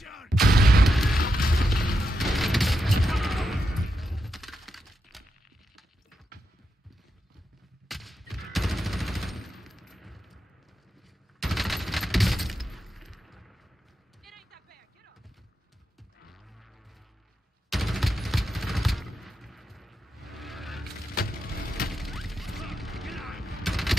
Attention!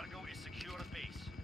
Cargo is secure at base.